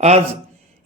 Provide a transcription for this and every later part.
आज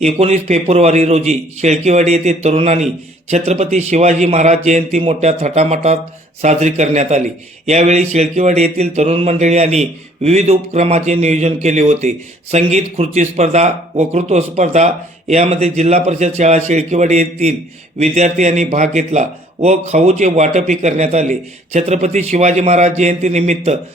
एकोणीस फेब्रुवारी रोजी शेळकेवाडी येथे तरुणांनी छत्रपती शिवाजी महाराज जयंती मोठ्या थटामटात साजरी करण्यात आली. यावेळी शेळकीवाडी येथील तरुण मंडळी आणि विविध उपक्रमाचे नियोजन केले होते. संगीत खुर्ची स्पर्धा वक्तृत्व स्पर्धा यामध्ये जिल्हा परिषद शाळा शेळकीवाडी येथील विद्यार्थ्यांनी भाग घेतला व खाऊचे वाटपही करण्यात आले. छत्रपती शिवाजी महाराज जयंतीनिमित्त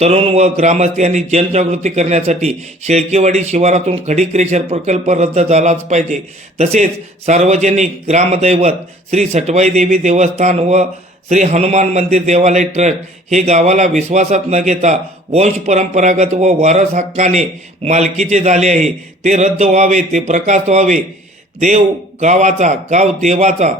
तरुण व ग्रामस्थ यांनी जनजागृती करण्यासाठी शेळकेवाडी शिवारातून खडी क्रेशर प्रकल्प रद्द झालाच पाहिजे. तसेच सार्वजनिक ग्रामदैवत श्री सटवाई देवी देवस्थान व श्री हनुमान मंदिर देवालय ट्रस्ट हे गावाला विश्वासात न घेता वंश परंपरागत व वारस हक्काने मालकीचे झाले आहे. ते रद्द व्हावे ते प्रकाश व्हावे. देव गावाचा गाव देवाचा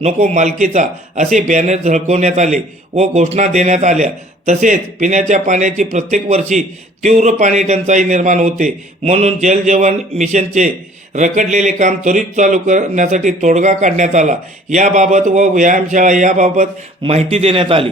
नको मालकीचा असे बॅनर झळकवण्यात आले व घोषणा देण्यात आल्या. तसेच पिण्याच्या पाण्याची प्रत्येक वर्षी तीव्र पाणी टंचाई निर्माण होते. म्हणून जलजीवन मिशनचे रखडलेले काम त्वरित चालू करण्यासाठी तोडगा काढण्यात आला. याबाबत व व्यायामशाळा याबाबत माहिती देण्यात आली.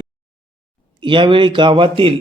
यावेळी गावातील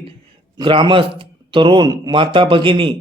ग्रामस्थ तरुण माता भगिनी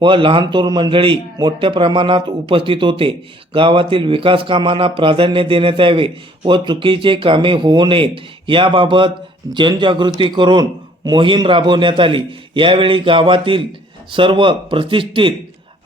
व लहान तरुण मंडळी मोठ्या प्रमाणात उपस्थित होते. गावातील विकास कामांना प्राधान्य देण्यात यावे व चुकीचे कामे होऊ नयेत. याबाबत जनजागृती करून मोहीम राबवण्यात आली. यावेळी गावातील सर्व प्रतिष्ठित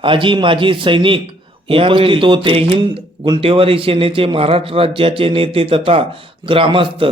आजी माजी सैनिक यावेळी होते. हिंद गुंटेवारी सेनेचे महाराष्ट्र राज्याचे नेते तथा ग्रामस्थ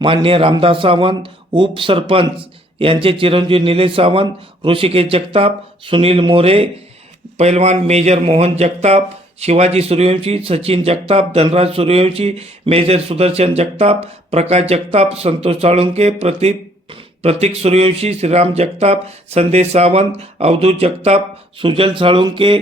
मान्य रामदास सावंत उपसरपंच यांचे चिरंजीव निलेश सावंत ऋषिकेश जगताप सुनील मोरे पैलवान मेजर मोहन जगताप शिवाजी सूर्यवंशी सचिन जगताप धनराज सूर्यवंशी मेजर सुदर्शन जगताप प्रकाश जगताप संतोष साळुंके प्रतीक प्रतीक सूर्यवंशी श्रीराम जगताप संदेश सावंत अवधूत जगताप सुजल साळुंके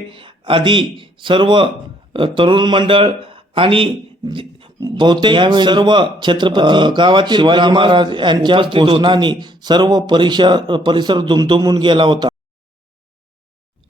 आदी सर्व तरुण मंडळ आणि बहुतेक सर्व छत्रपती गावातील शिवाजी महाराज यांच्या घोषणांनी सर्व परिसर परिसर दुमदुमून गेला होता.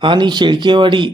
आणि शेळकेवाडी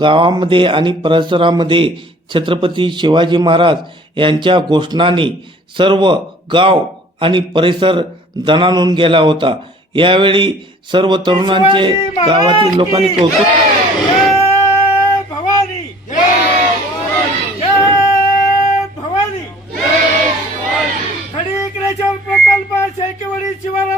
गावामध्ये आणि परिसरामध्ये छत्रपती शिवाजी महाराज यांच्या घोषणांनी सर्व गाव आणि परिसर दणानून गेला होता. यावेळी सर्व तरुणांचे गावातील लोकांनी कौतुक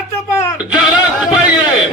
हद्दपार झालाच पाहिजे.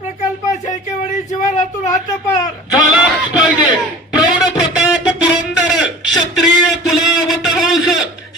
प्रकल्प शेळकेवाडी शिवारातून हद्दपार झालाच पाहिजे प्रौढ प्रताप पुरंदर क्षत्रिय कुलावत हंस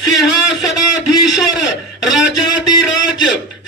सिंहासनाधीश्वर राजाधिराज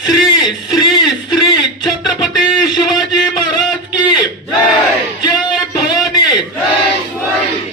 श्री श्री श्री छत्रपती शिवाजी महाराज की जय जय भवानी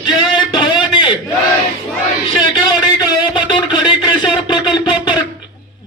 जय भवानी शेकेवाडी गावामधून खडीक्रेशर प्रकल्प पर-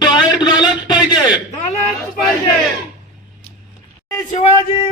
बाहेर झालाच पाहिजे झालाच पाहिजे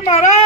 शिवाजी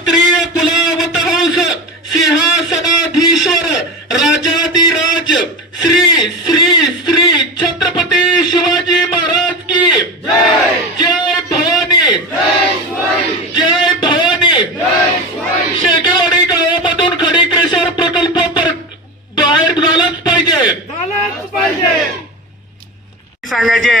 सांगायचे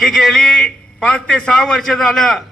की गेली पाच ते सहा वर्ष झालं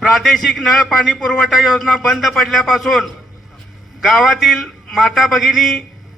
प्रादेशिक नळ पाणी पुरवठा योजना बंद पडल्यापासून गावातील माता भगिनी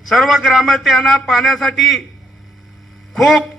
सर्व ग्रामस्थांना पाण्यासाठी खूप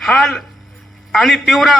हाल आणि तीव्र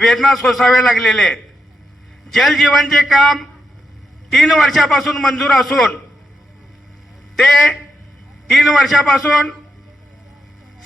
वेदना सोसावे लागलेले आहेत. जलजीवनचे काम तीन वर्षापासून मंजूर असून ते तीन वर्षापासून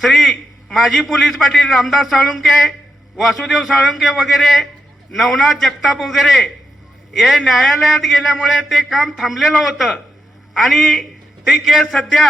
श्री माजी पोलीस पाटील रामदास साळुंके वासुदेव साळुंके वगैरे नवनाथ जगताप वगैरे हे न्यायालयात गेल्यामुळे ते काम थांबलेलं होतं. आणि ती केस सध्या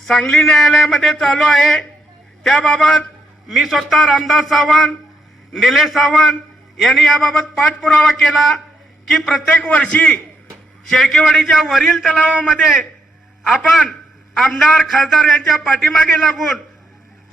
सांगली न्यायालयामध्ये चालू आहे. त्याबाबत मी स्वतः रामदास सावंत निलेश सावंत यांनी याबाबत पाठपुरावा केला की प्रत्येक वर्षी शेळकेवाडीच्या वरील तलावामध्ये आपण आमदार खासदार यांच्या पाठीमागे लागून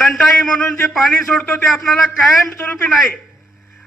तंटाई म्हणून जे पाणी सोडतो ते आपल्याला कायमस्वरूपी नाही.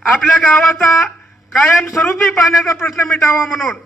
आपल्या गावाचा कायमस्वरूपी पाण्याचा प्रश्न मिटावा म्हणून.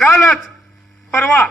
कालच परवा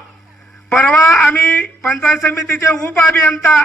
परवा आम्ही पंचायत समितीचे उप अभियंता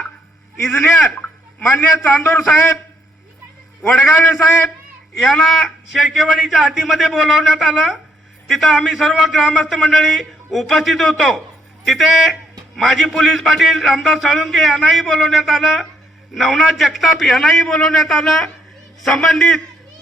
इंजिनियर मान्य चांदोर साहेब वडगावे साहेब यांना शेळकेवाडीच्या हातीमध्ये बोलवण्यात आलं. तिथं आम्ही सर्व ग्रामस्थ मंडळी उपस्थित होतो. तिथे माजी पोलीस पाटील रामदास साळुंके यांनाही बोलवण्यात आलं. नवनाथ जगताप यांनाही बोलवण्यात आलं. संबंधित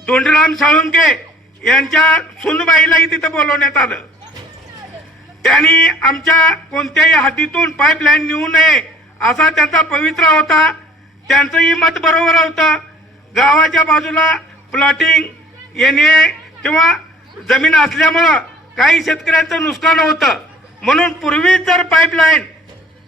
धोंडराम साळुंके यांच्या सुनबाईलाही तिथं बोलवण्यात आलं. त्यांनी आमच्या कोणत्याही हातीतून पाईपलाईन नेऊ नये असा त्यांचा पवित्रा होता. त्यांचंही मत बरोबर होतं. गावाच्या बाजूला प्लॉटिंग येणे किंवा जमीन असल्यामुळं काही शेतकऱ्यांचं नुकसान होतं. म्हणून पूर्वीच जर पाईपलाईन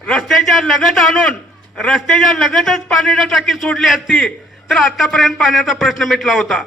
रस्त्याच्या लगत आणून रस्त्याच्या लगतच पाण्याच्या टाकी सोडली असती तर आतापर्यंत पाण्याचा प्रश्न मिटला होता.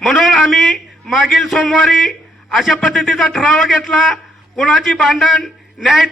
म्हणून आम्ही मागील सोमवारी अशा पद्धतीचा ठराव घेतला कोणाची भांडण न्याय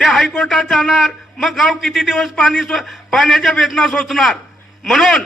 ते हायकोर्टात जाणार मग गाव किती दिवस पाणी सो- पाण्याच्या वेदना सोचणार म्हणून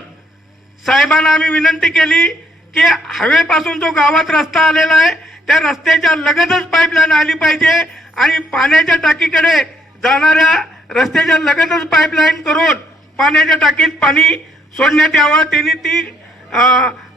साहेबांना आम्ही विनंती केली की हवेपासून जो गावात रस्ता आलेला आहे त्या रस्त्याच्या लगतच पाईपलाईन आली पाहिजे आणि पाण्याच्या टाकीकडे जाणाऱ्या रस्त्याच्या लगतच पाईपलाईन करून पाण्याच्या टाकीत पाणी सोडण्यात यावं. त्यांनी ती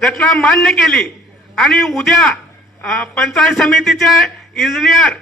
घटना मान्य केली. आणि उद्या पंचायत समितीचे इंजिनियर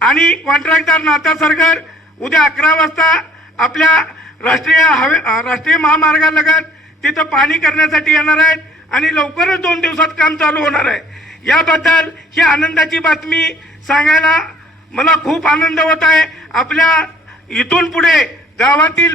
आणि कॉन्ट्रॅक्टर नाथा सरकार उद्या अकरा वाजता आपल्या राष्ट्रीय हवे राष्ट्रीय महामार्गालगत तिथं पाणी करण्यासाठी येणार आहेत आणि लवकरच दोन दिवसात काम चालू होणार आहे. याबद्दल ही आनंदाची बातमी सांगायला मला खूप आनंद होत आहे. आपल्या इथून पुढे गावातील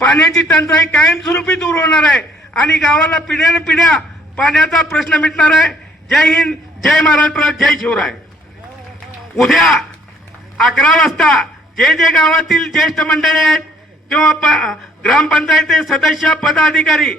पाण्याची टंचाई कायमस्वरूपी दूर होणार आहे आणि गावाला पिढ्यान पिढ्या पाण्याचा प्रश्न मिटणार आहे. जय हिंद जय महाराष्ट्र जय शिवराय. उद्या अकरा वाजता जे जे गावातील ज्येष्ठ मंडळी आहेत किंवा प- ग्रामपंचायती सदस्य पदाधिकारी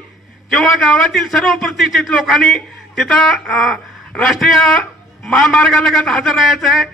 किंवा गावातील सर्व प्रतिष्ठित लोकांनी तिथं राष्ट्रीय महामार्गालगत हजर राहायचं आहे.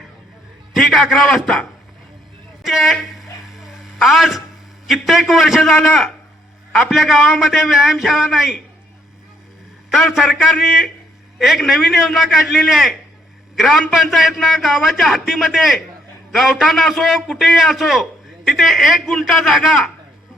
ठीक अकरा वाजता. ते आज कित्येक वर्ष झालं आपल्या गावामध्ये व्यायामशाळा नाही. तर सरकारने एक नवीन योजना काढलेली आहे. ग्रामपंचायतना गावाच्या हद्दीमध्ये गावठाण असो कुठेही असो तिथे एक गुंठा जागा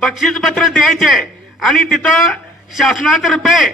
बक्षीसपत्र द्यायचे आणि तिथं शासनातर्फे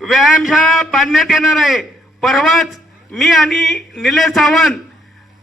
व्यायामशाळा बांधण्यात येणार आहे. परवाच मी आणि निलेश सावंत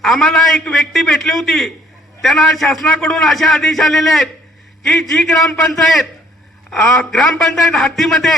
आम्हाला एक व्यक्ती भेटली होती. त्यांना शासनाकडून असे आदेश आलेले आहेत की जी ग्रामपंचायत ग्रामपंचायत हद्दीमध्ये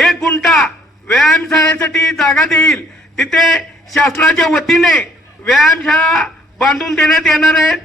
एक गुंठा व्यायामशाळेसाठी जागा देईल तिथे शासनाच्या वतीने व्यायामशाळा बांधून देण्यात येणार आहेत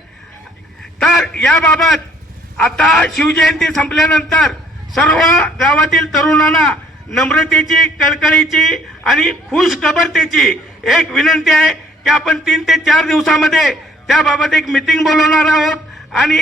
तर याबाबत आता शिवजयंती संपल्यानंतर सर्व गावातील तरुणांना नम्रतेची कळकळीची आणि खुशखबरतेची एक विनंती आहे की आपण तीन ते चार दिवसामध्ये त्याबाबत एक मिटिंग बोलवणार आहोत. आणि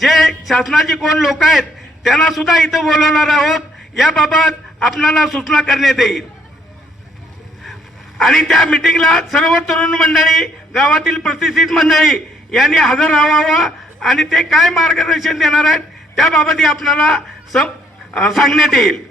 जे शासनाचे कोण लोक आहेत त्यांना सुद्धा इथं बोलवणार आहोत. याबाबत आपणाला सूचना करण्यात येईल. आणि त्या मिटिंगला सर्व तरुण मंडळी गावातील प्रतिष्ठित मंडळी यांनी हजर राहावा आणि ते काय मार्गदर्शन देणार आहेत त्याबाबतही आपल्याला सांगण्यात येईल.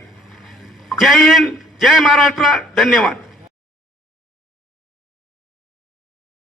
जय हिंद जय महाराष्ट्र धन्यवाद.